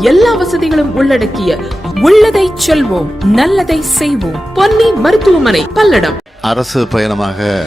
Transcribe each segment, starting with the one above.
எல்லா வசதிகளும் உள்ளடக்கிய உள்ளதை செல்வோம் நல்லதை செய்வோம். பொன்னி மருத்துவமனை பல்லடம். அரசு பயணமாக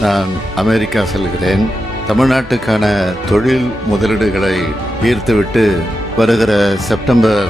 நான் அமெரிக்கா செல்கிறேன். தமிழ்நாட்டுக்கான தொழில் முதலீடுகளை ஈர்த்துவிட்டு வருகிற செப்டம்பர்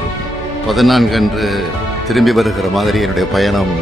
பதினான்கு அன்று திரும்பி வருகிற மாதிரி என்னுடைய பயணம்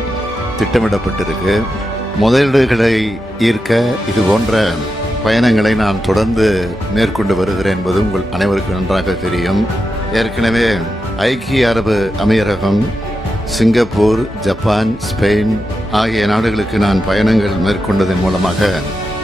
திட்டமிடப்பட்டிருக்கு. முதலீடுகளை ஈர்க்க இது போன்ற பயணங்களை நான் தொடர்ந்து மேற்கொண்டு வருகிறேன் என்பது உங்கள் அனைவருக்கும் நன்றாக தெரியும். ஏற்கனவே ஐக்கிய அரபு அமீரகம் சிங்கப்பூர் ஜப்பான் ஸ்பெயின் ஆகிய நாடுகளுக்கு நான் பயணங்கள் மேற்கொண்டதன் மூலமாக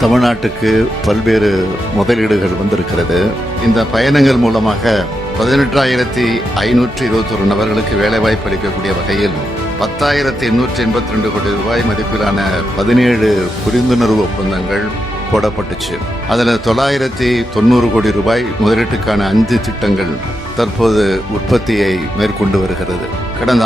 தமிழ்நாட்டுக்கு பல்வேறு முதலீடுகள் வந்திருக்கிறது. இந்த பயணங்கள் மூலமாக பதினெட்டாயிரத்தி ஐநூற்றி இருபத்தொரு நபர்களுக்கு வேலைவாய்ப்பு அளிக்கக்கூடிய வகையில் பத்தாயிரத்தி எண்ணூற்றி எண்பத்தி ரெண்டு கோடி ரூபாய் மதிப்பிலான பதினேழு புரிந்துணர்வு ஒப்பந்தங்கள் போடப்பட்டுச்சு. அதில் தொள்ளாயிரத்தி தொண்ணூறு கோடி ரூபாய் முதலீட்டுக்கான அஞ்சு திட்டங்கள் தற்போது உற்பத்தியை மேற்கொண்டு வருகிறது. கடந்த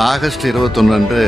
ஆகஸ்ட் இருபத்தொன்று அன்று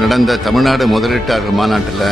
நடந்த தமிழ்நாடு முதலீட்டாளர் மாநாட்டில்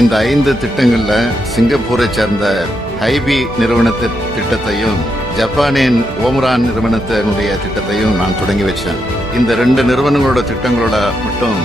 இந்த ஐந்து திட்டங்களில் சிங்கப்பூரை சேர்ந்த ஹைபி நிறுவனத்து திட்டத்தையும் ஜப்பானின் ஓம்ரான் நிறுவனத்தினுடைய திட்டத்தையும் நான் தொடங்கி வச்சேன். இந்த ரெண்டு நிறுவனங்களோட திட்டங்களோட மட்டும்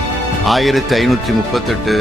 ஆயிரத்தி ஐநூற்றி முப்பத்தெட்டு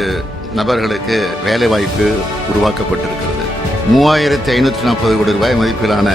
நபர்களுக்கு வேலைவாய்ப்பு உருவாக்கப்பட்டிருக்கிறது. மூவாயிரத்தி ஐநூற்றி நாற்பது கோடி ரூபாய் மதிப்பிலான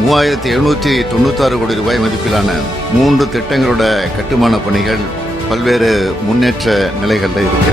மூவாயிரத்தி எழுநூற்றி தொண்ணூத்தாறு கோடி ரூபாய் மதிப்பிலான மூன்று திட்டங்களோட கட்டுமான பணிகள் பல்வேறு முன்னேற்ற நிலைகளில் இருக்கு.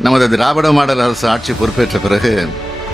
நமது திராவிட மாடல் அரசு ஆட்சி பொறுப்பேற்ற பிறகு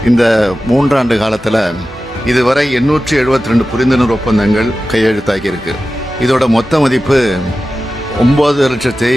இந்த மூன்றாண்டு காலத்தில் இதுவரை எண்ணூற்றி எழுபத்தி ரெண்டு புரிந்துணர்வு ஒப்பந்தங்கள் கையெழுத்தாகி இருக்கு இதோட மொத்த மதிப்பு ஒன்பது லட்சத்தி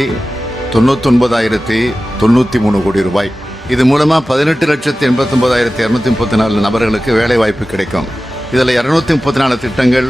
தொண்ணூத்தொன்பதாயிரத்தி தொண்ணூற்றி மூணு கோடி ரூபாய். இது மூலமாக பதினெட்டு லட்சத்தி எண்பத்தொன்பதாயிரத்தி இரநூத்தி முப்பத்தி நாலு நபர்களுக்கு வேலை வாய்ப்பு கிடைக்கும். இதில் இரநூத்தி முப்பத்தி நாலு திட்டங்கள்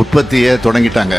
உற்பத்தியை தொடங்கிட்டாங்க.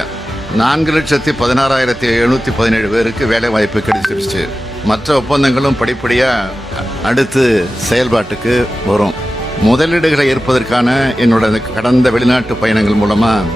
நான்கு லட்சத்தி பதினாறாயிரத்தி எழுநூற்றி பதினேழு பேருக்கு வேலை வாய்ப்பு கிடைச்சிருச்சு. மற்ற ஒப்பந்தங்களும் படிப்படியாக அடுத்து செயல்பாட்டுக்கு வரும். முதலீடுகளை ஏற்பதற்கான என்னோட கடந்த வெளிநாட்டு பயணங்கள் மூலமாக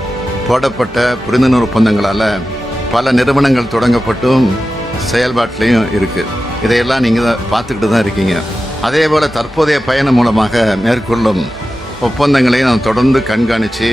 போடப்பட்ட புரிந்துணர்வு ஒப்பந்தங்களால் பல நிறுவனங்கள் தொடங்கப்பட்டும் செயல்பாட்டிலையும் இருக்குது இதையெல்லாம் நீங்கள் தான் பார்த்துக்கிட்டு தான் இருக்கீங்க. அதே போல் தற்போதைய பயணம் மூலமாக மேற்கொள்ளும் ஒப்பந்தங்களை நான் தொடர்ந்து கண்காணித்து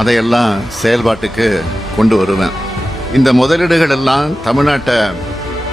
அதையெல்லாம் செயல்பாட்டுக்கு கொண்டு வருவேன். இந்த முதலீடுகள் எல்லாம் தமிழ்நாட்டை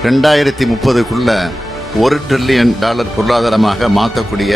ரெண்டாயிரத்தி முப்பதுக்குள்ளே ஒரு ட்ரில்லியன் டாலர் பொருளாதாரமாக மாற்றக்கூடிய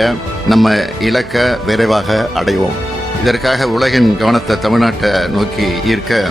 நம்ம இலக்கை விரைவாக அடைவோம். இதற்காக உலகின் கவனத்தை தமிழ்நாட்டை நோக்கி ஈர்க்க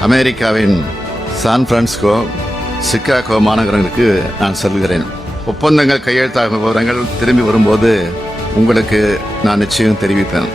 அமெரிக்காவின் சான் பிரான்சிஸ்கோ சிக்காகோ மாநகரங்களுக்கு நான் செல்கிறேன். ஒப்பந்தங்கள் கையெழுத்தாகும் விவரங்கள் திரும்பி வரும்போது உங்களுக்கு நான் நிச்சயம் தெரிவிப்பேன்.